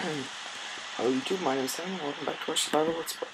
Hello YouTube, my name is Sam welcome back to our survival let's play.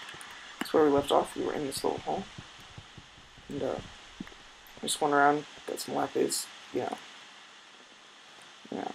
That's where we left off, we were in this little hole. And uh just went around, got some lapis, yeah. Yeah.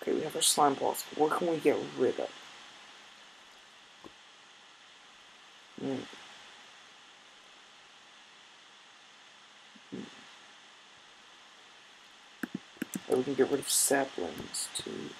Okay, we have our slime balls. What can we get rid of? Hmm. Oh, we can get rid of saplings too.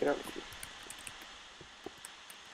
Get out of here.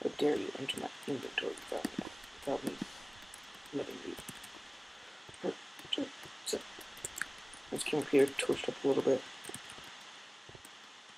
How dare you enter my inventory without me, without me letting you. Her- so- so- Let's come up here, torched up a little bit.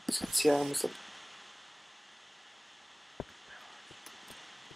Can see, I almost have...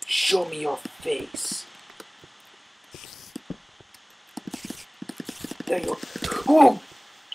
Show me your face! There you go. Oh!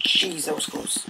Jeez, that was close.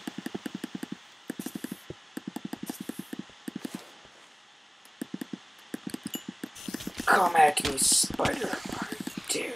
Come at me, spider. I dare you.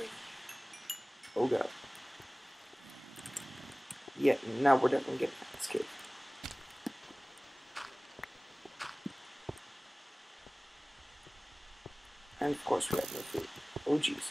Oh god. Yeah, now we're definitely getting this cave. And of course we have no food. Oh jeez.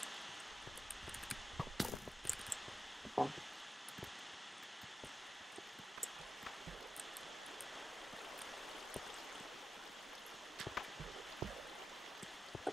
On.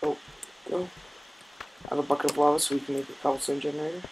Oh, go. I have a bucket of lava so we can make a cobblestone generator.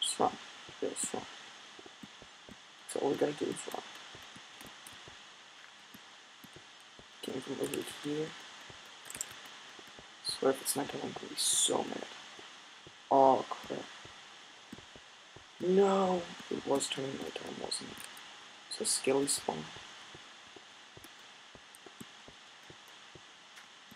Just run. Just run. That's all we gotta do is run. Came from over here. swear if it's I'm gonna be so mad. Oh crap. No! It was turning nighttime, wasn't it? So skelly spawn.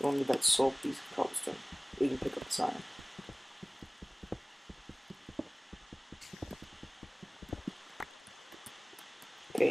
You only that soul piece of cobblestone. We can pick up the sign.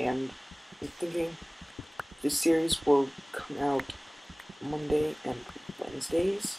And I'm thinking this series will come out Monday and Wednesdays.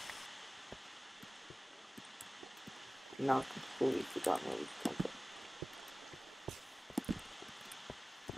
Not completely forgotten where we've come from.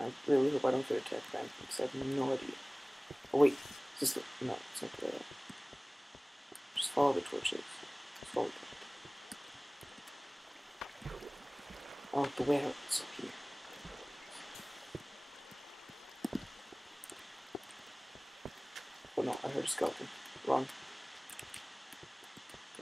I really hope I don't get attacked by because I have no idea. Oh wait, is this the, no, it's not the, just follow the torches. Just follow them. Oh, the way up here. Oh no, I heard a skeleton. Run.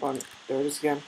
Run. There it is again.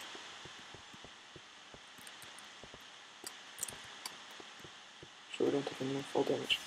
Sure we don't take any fall damage.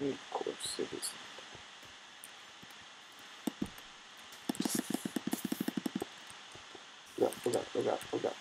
Of course it is not. Look up, look up.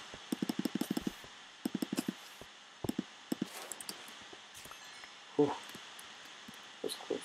Whew. That was close.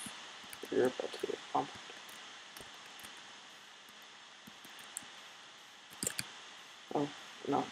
You're about to get pumped. Oh, not.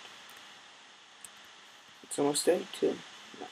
It's almost day too. Nice.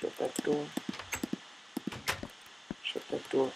Shut that door. Shut that door.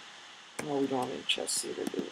No, we don't have any chests either, do we?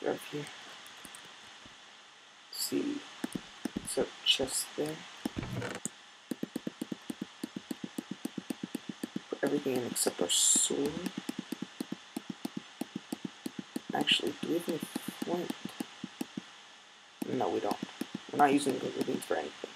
Get of here. see. So chest there. Everything in except our sword. Actually, do we have any flint? No, we don't. We're not using the beans for anything.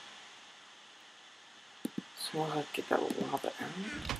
So to get that lava out.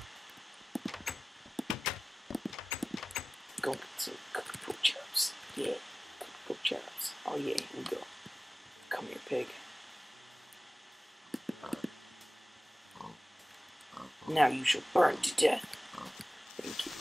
Now you shall burn to death. Thank you.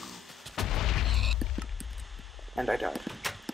And I died.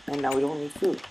And now we don't need food.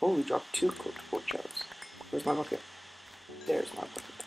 Oh, we dropped two cooked pork chops. Where's my bucket? There's my bucket.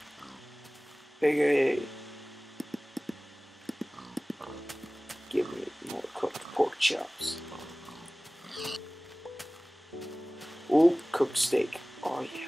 Biggie! Give me more cooked pork chops. Oh, cooked steak. Oh yeah.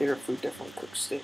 Favorite food, definitely cooked steak.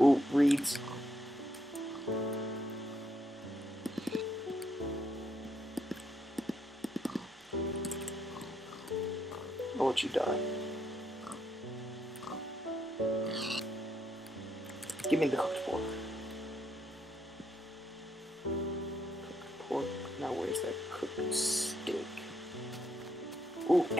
Ooh, reeds.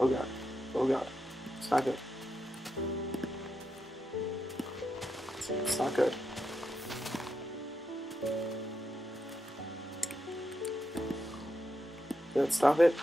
Oh god. Oh god. It's not good. It's, not good. Did stop it?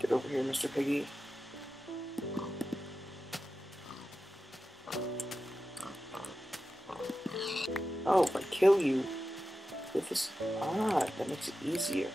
Get over here, Mr. Piggy. Oh, if I kill you this... Ah, that makes it easier.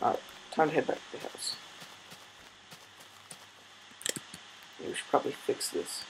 Alright, time to head back to the house. We should probably fix this.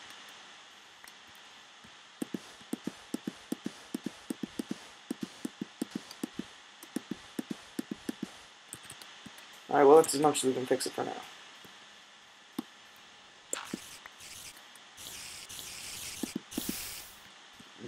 Alright, well that's as much as we can fix it for now.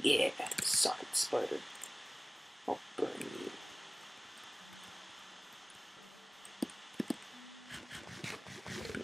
Yeah, suck it, spider. I'll burn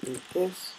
you. Eat this,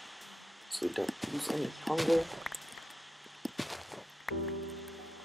so we don't lose any hunger.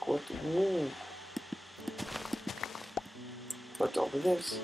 Collect wool. Collect all of this.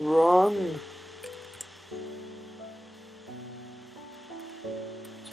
Run!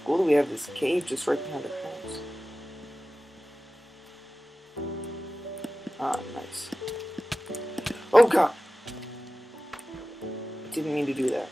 It's cool we have this cave just right behind the house. Ah, nice. Oh god! Didn't mean to do that.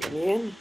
Get me in.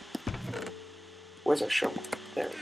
Where's our shovel? There it is.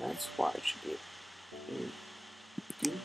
That's why it should be in D.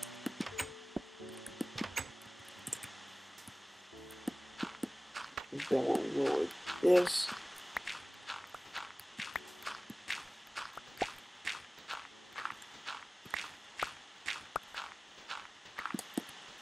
And then we'll lower this.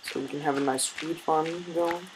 So we can have a nice feed farming going.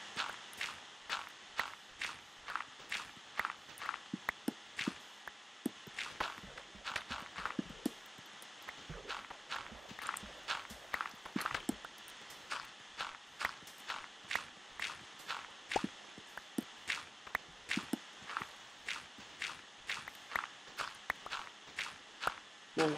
Mm.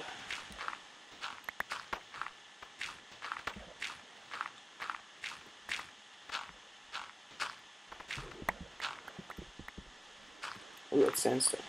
Ooh, it's sandstone.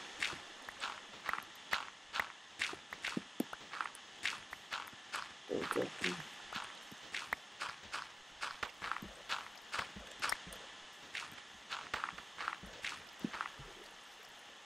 Go.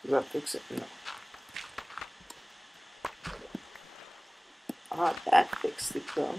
Does that fix it? No. Ah, that fixed it though.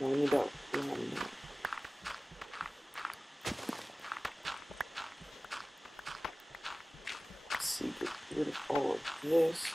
We need to run that. Let's see, get rid of all of this.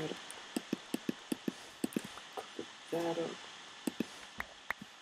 That that up.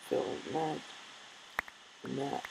Fill in that. And that.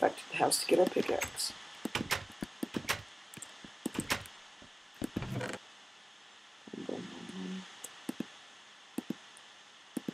Back to the house to get our pickaxe.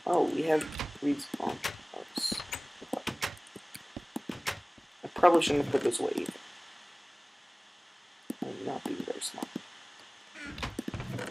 Oh, we have respawn house. I probably shouldn't have put this I'm very.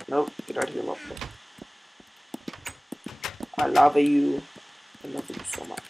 Nope, get out of here, lovely. I love you. I love you so much.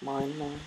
Mine, mine.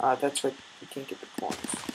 Ah, uh, that's right. You can't get the coins.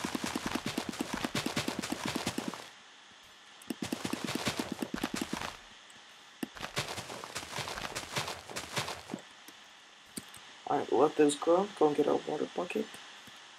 Those grow. Go and get our water bucket.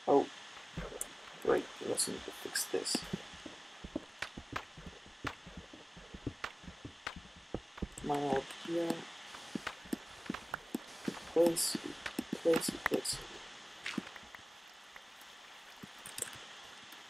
Oh, right. Let's need to fix this. My old here. Place, place, place.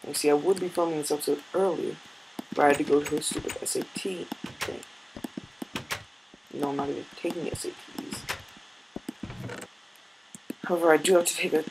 You see, I would be filming this episode earlier, but I had to go to a stupid SAT thing. Know, I'm not even taking SATs. However, I do have to take a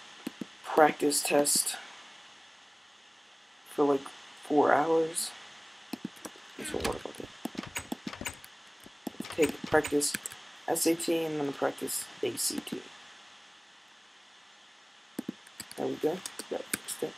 practice test for like four hours. So what about it? Take practice SAT and then practice ACT. There we go. Got fixed it.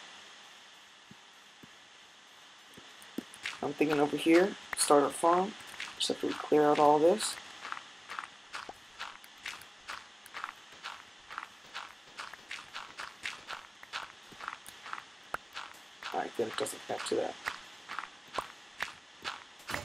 I'm thinking over here, start our farm. Just after we clear out all this. It doesn't capture that.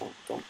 Oh, don't.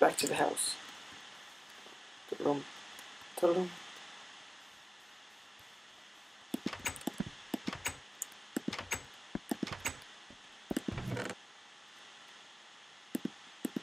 Back to the house.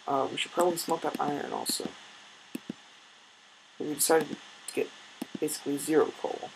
Uh, we should probably smoke that iron also. We decided to get basically zero coal.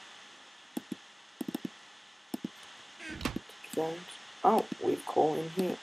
That. Oh, we coal in here.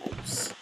Nice.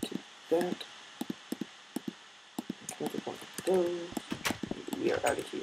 Take that. Another one of those. We are out of here.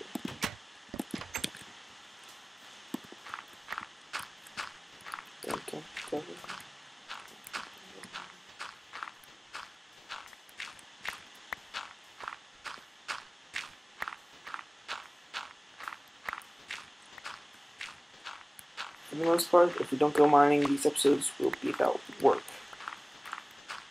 For the most part, if we don't go mining, these episodes will be about work.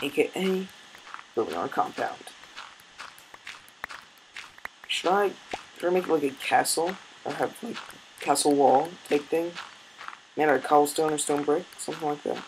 AKA, building our compound. Should I, should I make like a castle? Or have like castle wall type thing? Made out of cobblestone or stone brick? Something like that.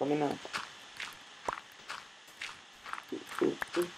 Let me know. Ooh, ooh, ooh.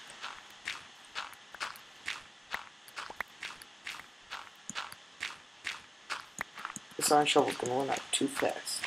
Iron shovel's gonna run out too fast.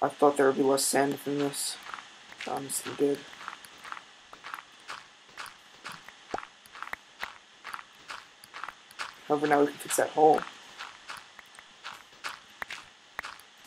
I thought there would be less sand than this. Honestly did. However, now we can fix that hole.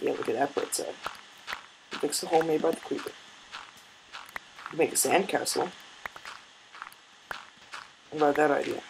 Yeah, look at that bright side. Fix the hole made by the creeper. Make a sandcastle. What about that idea?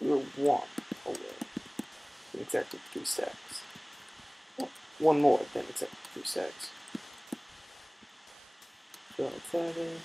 You're one away. From exactly two stacks. Well, one more than exactly two stacks. Go Friday.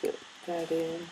Fill that in.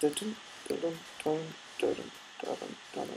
Dun, dun, dun, dun, dun, dun, dun,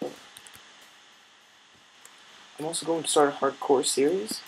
dun. I'm also going to start a hardcore series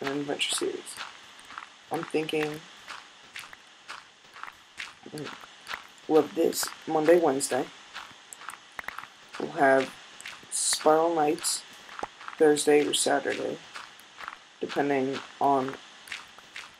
and an adventure series. I'm thinking we'll this Monday, Wednesday. We'll have Spiral Knights Thursday or Saturday, depending on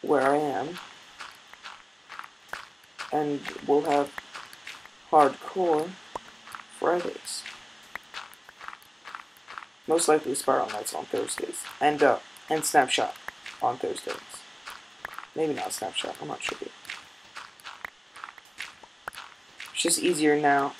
where I am. And we'll have Hardcore Fridays. Most likely Spiral Knights on Thursdays. And, uh, and Snapshot on Thursdays. Maybe not Snapshot, I'm not sure just easier now,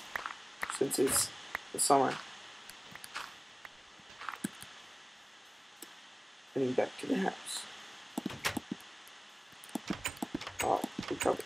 since it's the summer. Getting back to the house. Oh, we covered.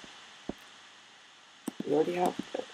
We already have a bed.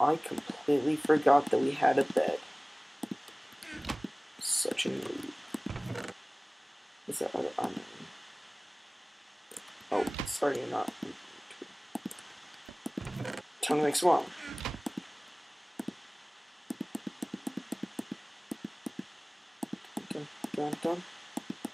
I completely forgot that we had a bed. Such a noob. Is that other armor? Oh, sorry, not. Tongue makes wrong. Dun dun dun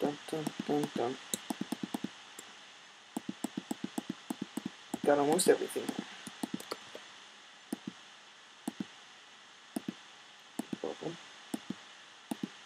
dun dun dun dun. Got almost everything.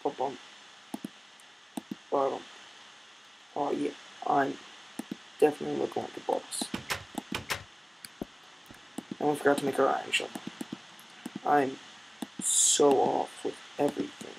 Bum bum bottom. Oh yeah, I'm definitely looking like a And we forgot to make our iron shovel. I'm so off with everything.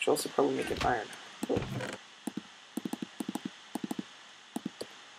Should also probably make an iron. hoe.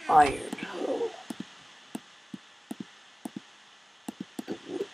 Iron.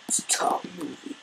The top movie.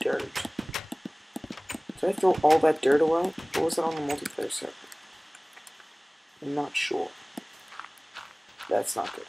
Dirt. Did I throw all that dirt away? Or was it on the multiplayer server? I'm not sure. That's not good.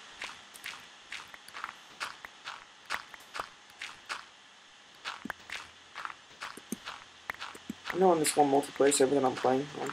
I know on this one multiplayer server that I'm playing on,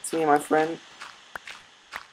it's me and my friend.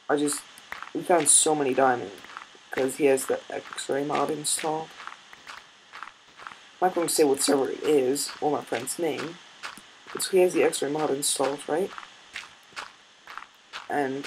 I just we found so many diamonds because he has the X-ray mod installed. I'm not going to say what server it is or my friend's name. It's he has the X-ray mod installed, right? And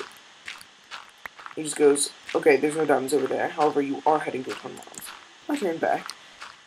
he just goes, okay, there's no diamonds over there. However, you are heading to a ton mines. I turn back,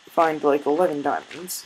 find like 11 diamonds.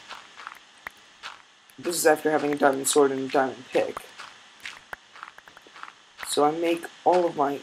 This is after having a diamond sword and a diamond pick. So I make all of my,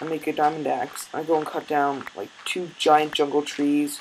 I make a diamond axe. I go and cut down like two giant jungle trees,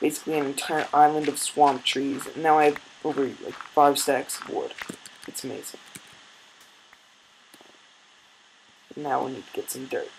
basically an entire island of swamp trees. And now I have over like five stacks of wood. It's amazing. Now we need to get some dirt.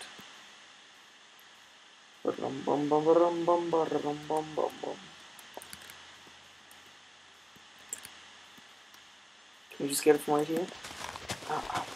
Can you just get it from right here? Oh, oh.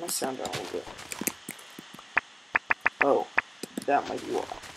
My sound down a little bit. Oh, that might be why.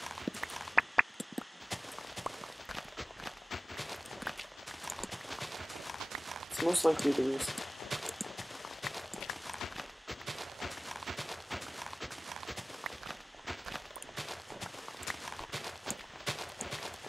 most likely there is.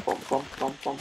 Bump, bump, bump, bump.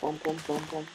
Bump, bump, bump, bump.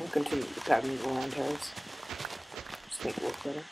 I'll continue me pattern around house. It better.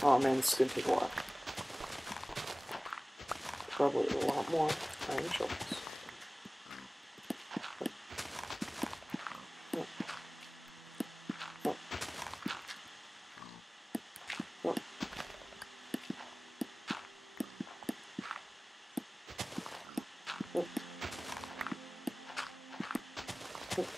Oh man, this is gonna take a while. Probably a lot more iron shovels.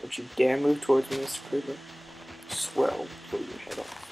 Don't you dare move towards me, Mr. Creeper. Swear I'll blow your head off.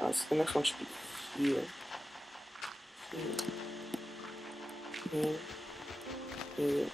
Uh, so the next one should be. Here. Here. Here. Here.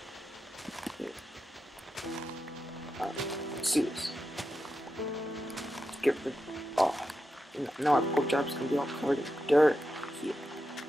Now our pork chop's gonna be all covered in dirt. Yeah,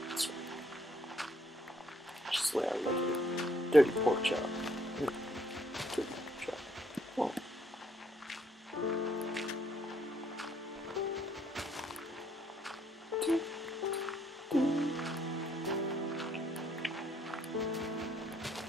that's right. Just the way I like it. Dirty pork chop. Mm. Dirty pork chop. Whoa.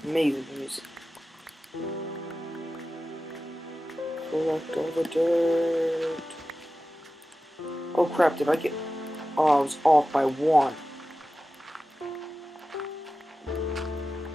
Amazing music. Collect all the dirt. Crap, did I get... Oh, I was off by one.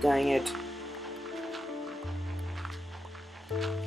Dang it.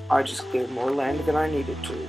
I just cleared more land than I needed to.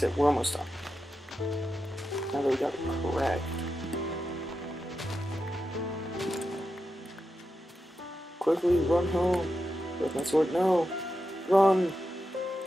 That's it. We're almost done. Now that we got it correct. Quickly run home. With my sword, no. Run.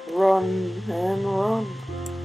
Run and run.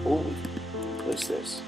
Oh, what's this?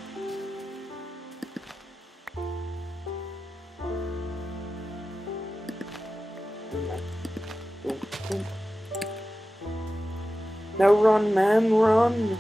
Now run, man, run!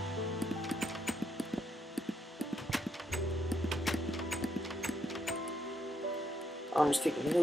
No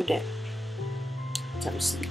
damage. Time to sleep.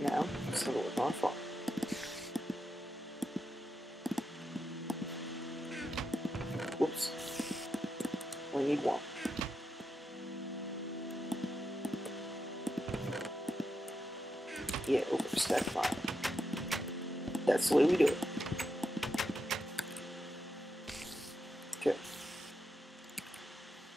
Now, let's have a look on farm. Whoops. We need one. Yeah, over stack five. That's the way we do it.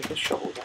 And I forgot to make a shovel again.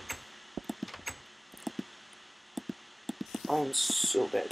I am so bad.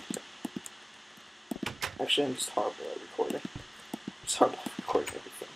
Actually, I'm just horrible at recording. Just horrible at recording everything.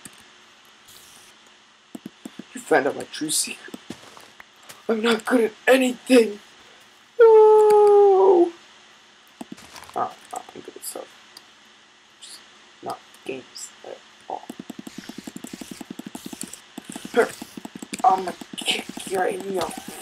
You found out my true secret. I'm not good at anything.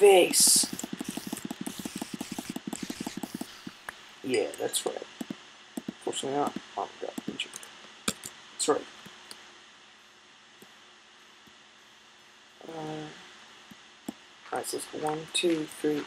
face. Yeah, that's right. Fortunately not. Mom got injured. That's right. Uh, Alright, so it's 1, 2, 3,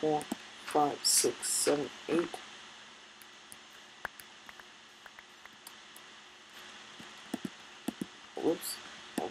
4, 5, 6, 7, 8. Whoops.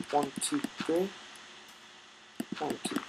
1, 2, 3. 1, 2,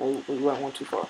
we, we went one too far.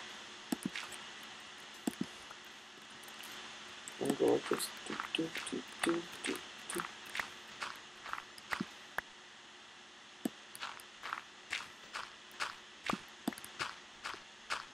And go like this. Do, do, do,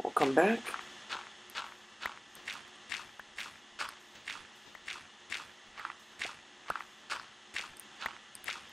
we'll come back.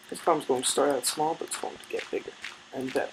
This problem's going to start out small, but it's going to get bigger and better.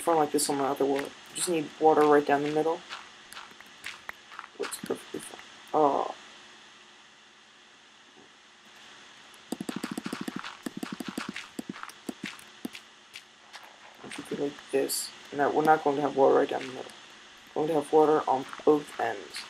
Farm like this on my other world. Just need water right down the middle. Looks perfectly fine. Oh. Like this, no, we're not going to have water right down the middle. We're going to have water on both ends.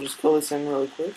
We'll just fill this in really quick.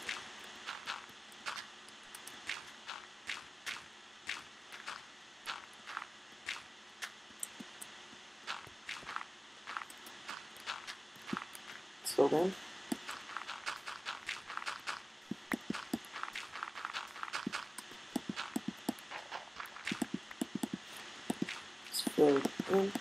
It's filled in. It's filled in.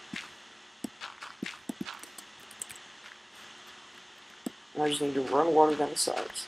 And I just need to run water down the sides.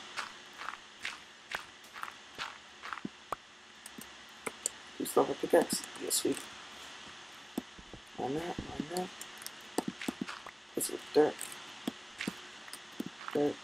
Do stuff with pickaxe. Yes, sweet. Mine that, mine that. It's with dirt. Dirt.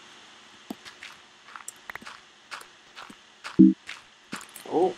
Oh,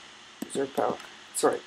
reserve power. Right.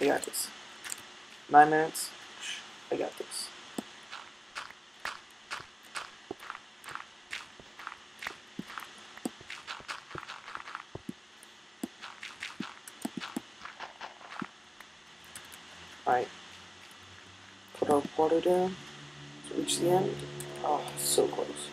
I got this. Nine minutes. I got this. Alright. Water down to reach the end. Oh, so close.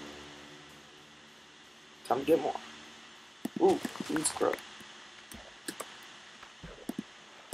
Time to get more. Ooh, weeds grow.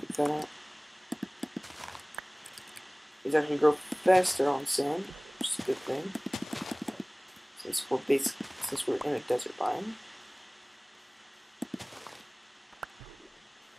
Keep that out. These actually grow faster on sand, which is a good thing. Since we're basic, since we're in a desert biome.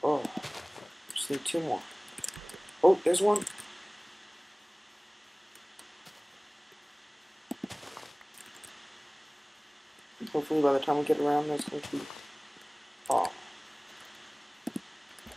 Oh, just need two more. Oh, there's one. Hopefully by the time we get around, there's going to be... Oh.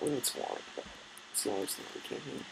We need some water. but it's the only thing we can here.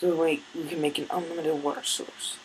So wait, we can make an unlimited water source.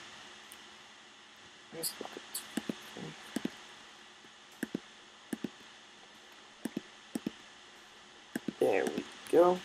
There we go.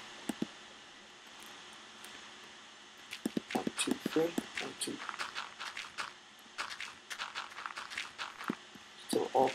One, two, three.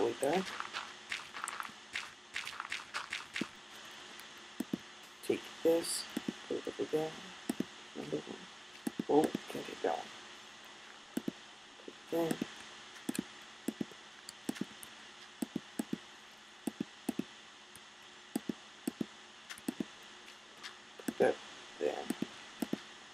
Two. Way back. Take this, put it over there. Another one. Oh, can't get that one. Put it there. Put that there.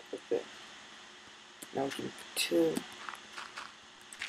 Put that there. Now we can till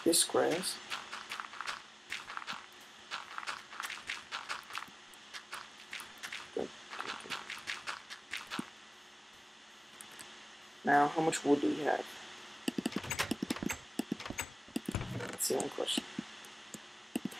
this grass. Now, how much wood do we have? That's the only question.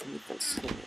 Many fences can make?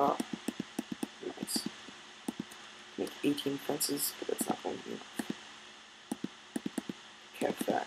Oh, nice. Make 18 fences, but that's not going to be enough. Kept that.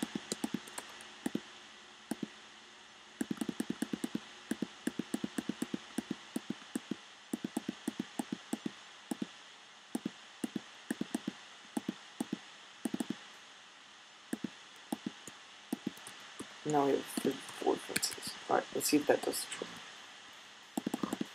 Now we have 34 fences. Alright, let's see if that does the trick.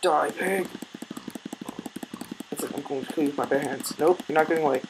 Die, pig! That's it, I'm going to kill you with my bare hands. Nope, you're not getting away.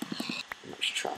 Nice try.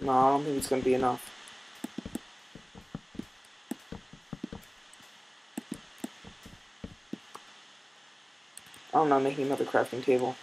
No, I don't think it's going to be enough. I'm not making another crafting table.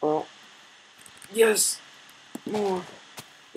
Well, yes! More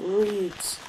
reeds.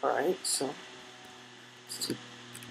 Alright, so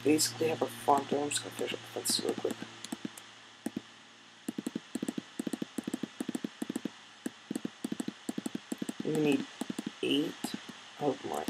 basically have a farm done, I'm just gonna finish up the real quick. We need eight. Oh my.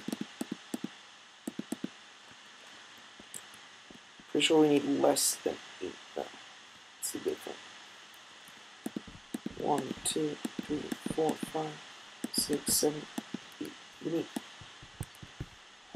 Pretty sure we need less than eight though. That's the big. One, two, three, four, five, six, seven, eight. We need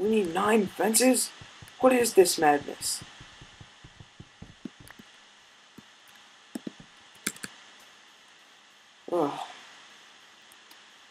we need nine fences? What is this madness? Oh.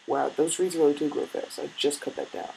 Wow, those trees really do grow fast. I just cut that down.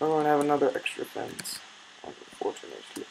I'm going to have another extra fence, unfortunately.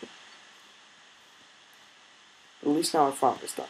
At least now our farm is done.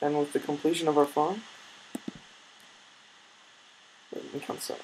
And with the completion of our farm, count this out.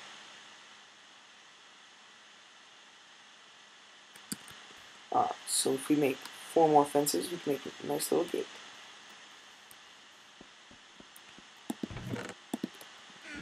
Uh, so if we make four more fences, we can make a nice little gate.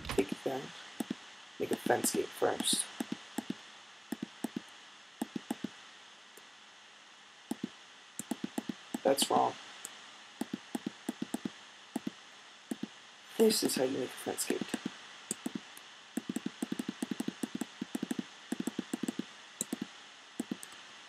Take it down. Gate first. That's wrong. This is how you make a gate.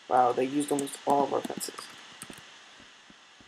Wow, they used almost all of our fences.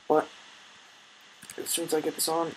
But as soon as I get this on,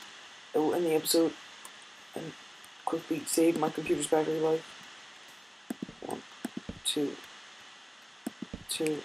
it will end the episode quickly save my computer's battery life. One, two, two.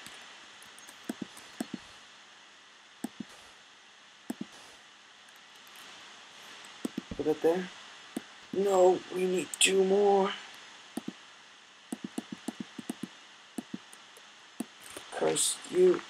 Put it there. No, we need two more. Curse you.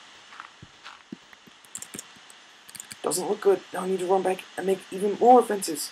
Doesn't look good. Now I need to run back and make even more fences.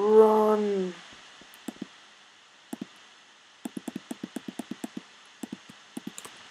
Run.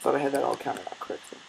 Thought I had that all counted out correctly.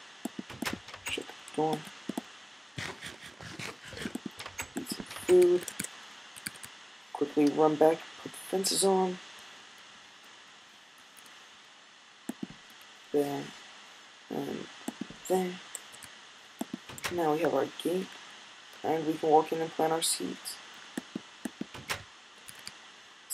Shut the door. Eat some food. Quickly run back, put the fences on. There. And there. Now we have our gate. And we can walk in and plant our seeds.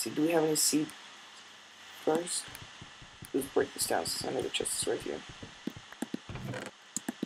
See, do we have any seed first? Let's break this down since I know the chest is right here.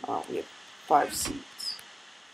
Uh, we have five seeds.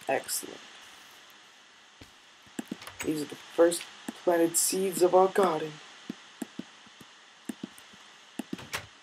Excellent. These are the first planted seeds of our garden.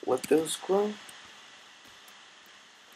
Let those grow.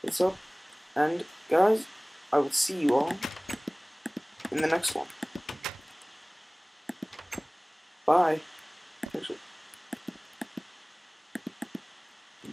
It's up. And guys, I will see you all in the next one. Bye.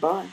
Bye.